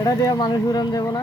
এটা দিয়ে মানুষ উড়ান দেবো না।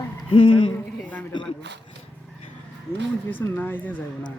এমন কিছু নাই যে যাইব না।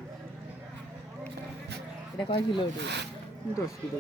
এটা কয় কিলো ওটি দশ কিলো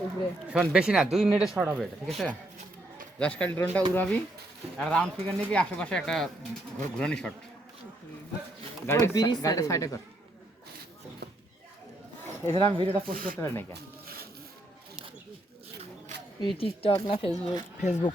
উপরে। শোন বেশি না দুই মিনিটে শর্ট হবে এটা ঠিক আছে? জাস্ট খালি ড্রোনটা উড়াবি আর রাউন্ড ফিগার নিবি আশেপাশে একটা ঘুর- ঘুরানি শট গাড়িটা সাইডে কর। এছাড়া আমি ভিডিওটা পোস্ট করতে পারি নাকি? এই টিকটক না ফেসবুক ফেসবুক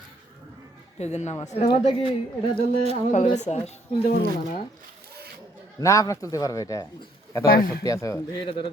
পেজের নাম আছে। এটা মধ্যে কি এটা দিলে আমি Follow দিলে চাস। তুলতে পারব না না? না আপনার তুলতে পারবে এটা। এত বড় শক্তি আছে। এটা ধরে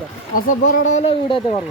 দাও আচ্ছা বড়টা হলে উঠাতে পারব।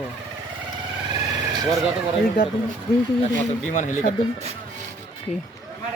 বিমান হেলিকপ্টার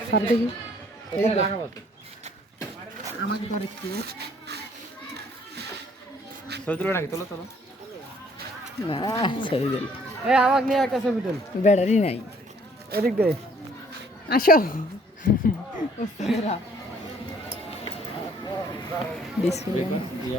স্যার। দেখি আমাকে করে কি ছবি নাকি তোলো তোলো। না ছবি দিল। এ আমাকে নিয়ে একটা ছবি তুল। ব্যাটারি নাই। এদিক দে আসো।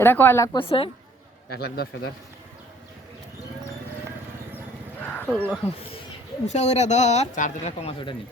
এটা কয় লাখ পড়ছে? এক লাখ দশ হাজার। উষা করে ধর। চার্জারটা কম আছে ওটা নি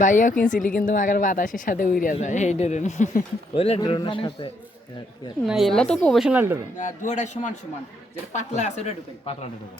ভাইয়াও কিনছিলি কিন্তু মাগার বাতাসের সাথে উড়িয়া যায় এই ড্রোন। ওইলা ড্রোনের সাথে। না এগুলা তো প্রফেশনাল ড্রোন দুয়াটা সমান সমান। যেটা পাতলা আছে ওটা ঢুকেন পাতলাটা ঢোকা।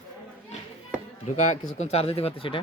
ঢোকা। কিছুক্ষণ চার্জ দিতে পারতো সেটা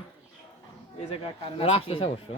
এই জায়গা কার ওরা আসতেছে। অবশ্য।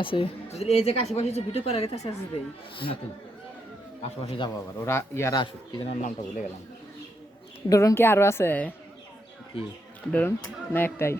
আছে যদি এই জায়গা আশেপাশে যে ভিডিও করা গেছে আছে দেই। না তুই আশেপাশে যাব আবার। ওরা ইয়ারা আসুক কি যেন নামটা ভুলে গেলাম। ড্রোন কি আরও আছে? কি? ড্রোন? না একটাই।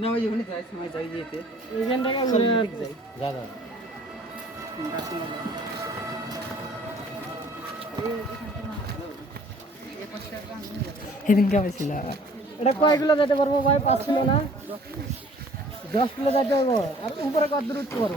না ওই যেখানে যাই সময় যাই যেতে এইখান থেকে যাই। যা যা। সেদিনকে পাইছিল এটা কয় কিলো যেতে পারব ভাই? পাঁচ কিলো না? দশ কিলো যেতে পারব? আর উপরে কত দূর উঠতে পারব?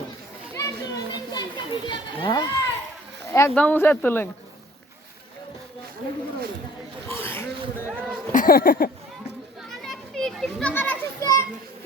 হ্যাঁ? একদম উঁচে তোলেন।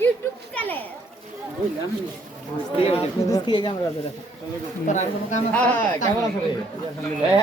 ইউটিউব চ্যানেল কেমন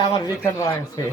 আমার বিখ্যাত বানাইছে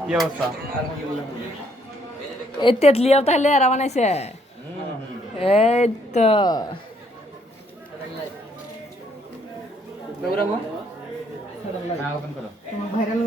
কি অবস্থা এই তেতলিয়াও তাহলে এরা বানাইছে এই তো। ভাইরাল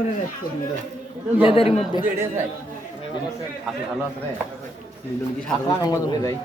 মধ্যে। ভালো আছে রে। আসলাম সম্মত হয়ে যাই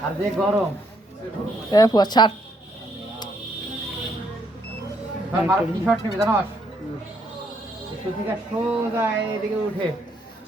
আর যে গরম। এ ফুয়া ছাড়।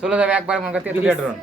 চলে যাবে একবার মনে করতে ড্রোন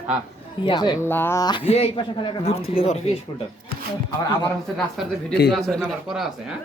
হ্যাঁ। হ্যাঁ আমার আমার হচ্ছে রাস্তার যে ভিডিও আমার করা আছে হ্যাঁ?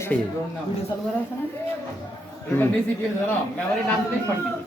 কি ভিডিও চালু করা আছে না? এটা নিচে দিয়ে ধরো মেমরি নাম দিলেই ফোন দিবি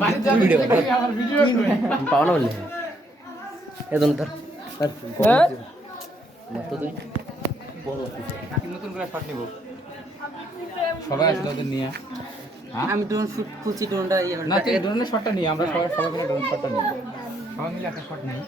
বাড়ি যাবে আমার ভিডিও পাও না বললে। এদন ধর হ্যাঁ? নাকি নতুন করে শট নিব সবাই আসলে ওদের নিয়ে হ্যাঁ আমি ড্রোন শুট খুঁজি ড্রোনটা ইয়ে না তুই এই ধরনের শটটা নিই আমরা সবাই সবাই মিলে ড্রোন শটটা নিই সবাই মিলে একটা শট নিই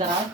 দাঁড়াও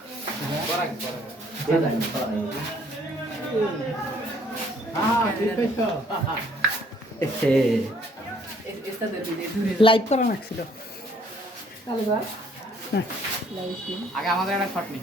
হ্যাঁ ঠিক আছে লাইভ করা লাগছিল আগে আমাদের একটা শট নেই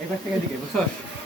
এই থেকে এদিকে, বুঝছ?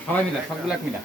সবাই মিলা, সবগুলা মিলা।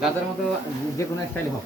যাদের মতো যে কোনো স্টাইল হোক।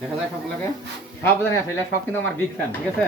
দেখা যায় সবগুলোকে। সব জানি আসলে সব কিন্তু আমার বিগ ফ্যান ঠিক আছে?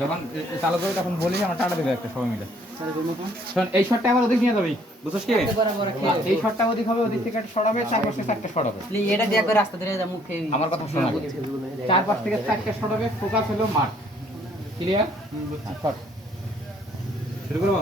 যখন চালু করি তখন বলি আমার টাটা দেবে একটা সবাই মিলে। শোন এই শটটা আবার ওদিক নিয়ে যাবি বুঝছিস কি? এই শটটা ওদিক হবে ওদিক থেকে একটা শট হবে চার পাশে চারটা শট হবে। এটা দিয়ে একবার রাস্তা ধরে যা মুখে আমার কথা শোনা চার পাশ থেকে চারটে শট হবে ফোকাস হলো মাঠ। Clear shot. শুরু করব?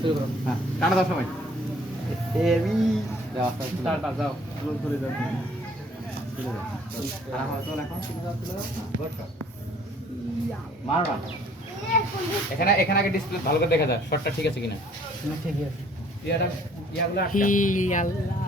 শুরু করো। হ্যাঁ টানা দাও সময় যাও আস্তে আস্তে টাটা দাও। আর আমার তোল এখন, দাও, এখানে এখানে আগে ডিসপ্লে ভালো করে দেখা যায় শটটা ঠিক আছে কিনা। ঠিকই আছে। ইয়াটা ইয়াগুলো হি আল্লাহ।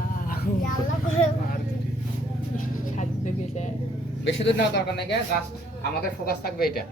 বেশি দূর নেওয়া দরকার নেই জাস্ট আমাদের ফোকাস থাকবে এটা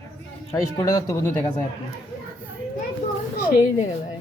স্কুলটা তো বন্ধু দেখা যায় কি। সেই দেখা যায়।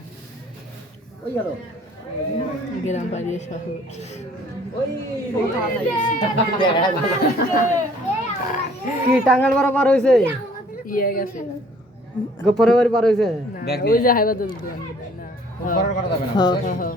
গ্রাম পাড়িয়ে শহর। কি টাঙ্গাল পাড়া পার হয়েছে ইয়ে গেছে। গোপরে বাড়ি পার হয়েছে না ওই যে হাইবা দোকান না। ঘরের করা যাবে না। হ্যাঁ। হ্যাঁ হ্যাঁ।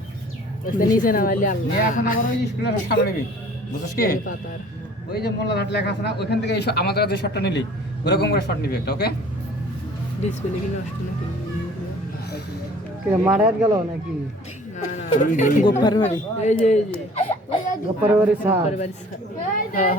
ওই নিচে নামাইলে আল্লাহ। নিয়ে এখন আবার ওই স্কুলের সামনে নিবি। বুঝছিস কি? ওই যে মোল্লাঘাট লেখা আছে না ওইখান থেকে এই আমাদের যে শটটা নিলি ওরকম করে শট নিবি একটা ওকে ডিসপ্লে কি নষ্ট নাকি? কি মারাত গেল নাকি? না না। গোপার বাড়ি। এই যে এই যে। গোপার বাড়ি সা পরের বাড়ি হ্যাঁ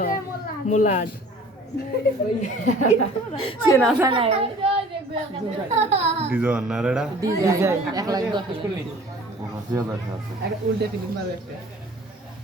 হ্যাঁ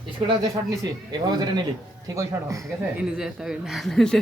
স্কুলটা যে শট নিছি এভাবে যেটা নিলি ঠিক ওই শট হবে ঠিক আছে এনে যে তবে না উল্টে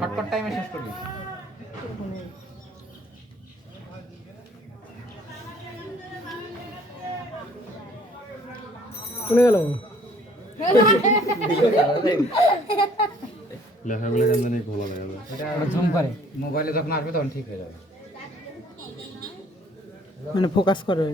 শর্টকাট টাইমে শেষ করবি শুনে গেল? লেখাগুলো কেন জানি ভালো লাগে না। এটা জুম করে মোবাইলে যখন আসবে তখন ঠিক হয়ে যাবে। মানে ফোকাস করে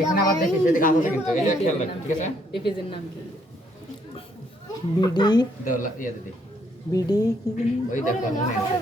এখানে আবার দেখি সেদিকে আছে কিন্তু এটা খেয়াল রাখবি ঠিক আছে? এই নাম কি? বিডি। দেওলা ইয়ে দিদি। বিডি কি জানি? ওই দেখো মনে আছে।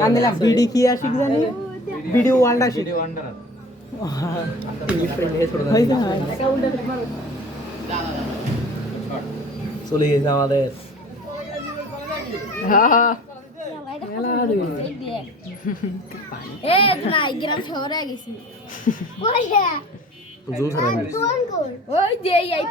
কান বিডি কি আসি কি জানি? বিডি ওয়ার্ল্ড আসি ভিডিও আন্ডার একটা উল্টা ফিলিং মারো চলে গেছে আমাদের হ্যাঁ। হ্যাঁ এ নাই গ্রাম শহরে গেছি ওই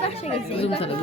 পাশে গেছে। এখানে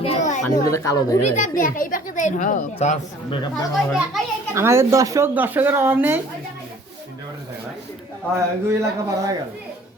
আমাদের দর্শক দর্শকের অভাব নেই।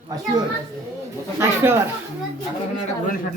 আসবে। একটা ড্রোন শট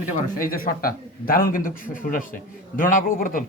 নিতে পারো। এই যে শটটা দারুণ কিন্তু শুট আসছে। ড্রোন আপনার উপরে তোল।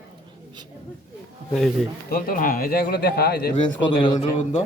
তোল তোল হ্যাঁ এই জায়গাগুলো দেখা এই যে রেঞ্জ কত কিলোমিটার পর্যন্ত?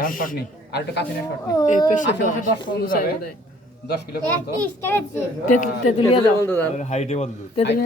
এখন শট নি আর একটু কাছে নিয়ে শট নি। এই পেশে পর্যন্ত যাবে। দশ কিলো পর্যন্ত। তেতুলিয়া যাও। হাইটে কত দূর তেতুলিয়া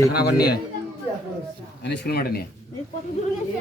এখন আবার নিয়ে স্কুল মাঠে নিয়ে কত দূর গেছে?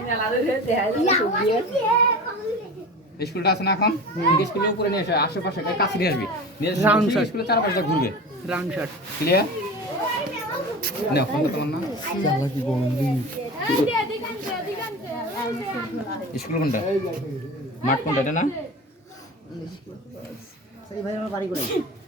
স্কুলটা আছে না এখন? এই স্কুলের উপরে নিয়ে এসে আশেপাশে কাছে নিয়ে আসবি। নিয়ে এসে Round স্কুলের চারপাশে ঘুরবে। রাউন্ড শট ক্লিয়ার না তোমার না। স্কুল কোনটা? মাঠ কোনটা এটা না?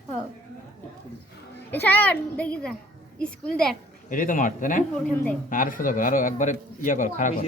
হ্যাঁ। এই সায়ন, দেখি যা। স্কুল দেখ। এটাই তো মাঠ তাই না? ওখান দেখ। আরও সোজা কর আরও একবারে ইয়া কর খারাপ কর?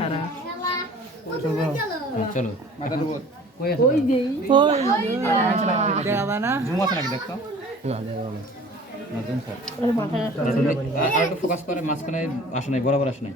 হ্যাঁ, চলো। ওই দেখাবা না জুম আছে নাকি দেখতো না জুম স্যার আর ফোকাস করে মাঝখানে আসে নাই বরাবর আসে নাই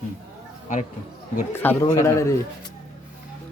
হুম আরেকটু গুড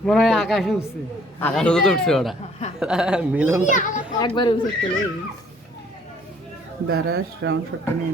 মনে হয় আকাশে উঠছে একবারে উচিত চলে দাঁড়াস রাউন্ড শটটা নিয়ে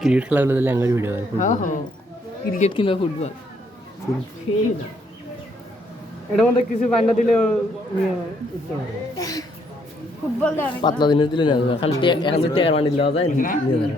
ক্রিকেট খেলাগুলো ল্যাঙ্গুয়েজ ভিডিও হয় হ্যাঁ হ্যাঁ। ক্রিকেট কিংবা ফুটবল এটার মধ্যে কিছু বান্ডা দিলে ফুটবল পাতলা জিনিস দিলে না খালি এখন তো টেকার বান্ডিল দেওয়া যায় না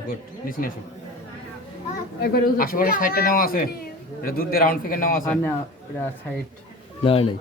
গুড নিচে এসো আশেপাশে সাইডটা নেওয়া আছে। এটা দূর দিয়ে রাউন্ড ফিগার নেওয়া আছে। না এটা সাইড না নাই।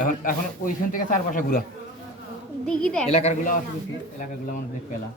এখন এখন ওইখান থেকে চারপাশে ঘুরা। দিঘি দেখ এলাকারগুলো আসবে এলাকারগুলো মানুষ দেখতে পেলা।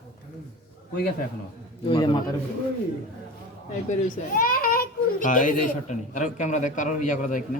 কই গেছে এখনও? ওই যে মাথার উপরে। একবারে উচিত এ, হ্যাঁ এই যে শটটা নেই আরও ক্যামেরা দেখ আরও ইয়া করা যায় কিনা?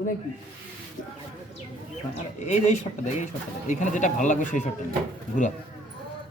নাকি আরে এই যে এই শটটা দেখ এই শটটা দেখ। এখানে যেটা ভালো লাগবে সেই শটটা ঘুরা।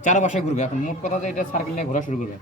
চারপাশে ঘুরবে। এখন মোট কথা যে এটা সার্কেল নিয়ে ঘোরা শুরু করবে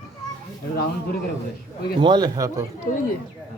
রাউন্ড ঘুরে করে ঘুরে। মোবাইলে হ্যাঁ তো।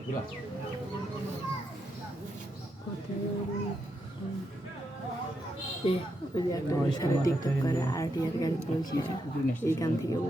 ঘুরা। ওই যে একটা সারা টিকটক করে আর টিয়ার গাড়ি থেকে ও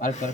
আরেকটু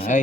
হ্যাঁ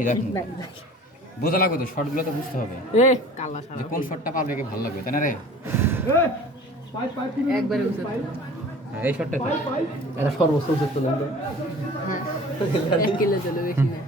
বোঝা লাগবে তো শর্টগুলো তো বুঝতে হবে। কোন শর্টটা পাবলিকে ভালো লাগবে তাই না রে? একবারে হ্যাঁ, এই শটটা এটা সর্বোচ্চ উচিত লাগবে হ্যাঁ এক কিলো চলে বেশি না।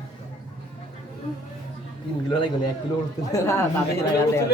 তিন কিলো এক কিলো উঠতে তাদের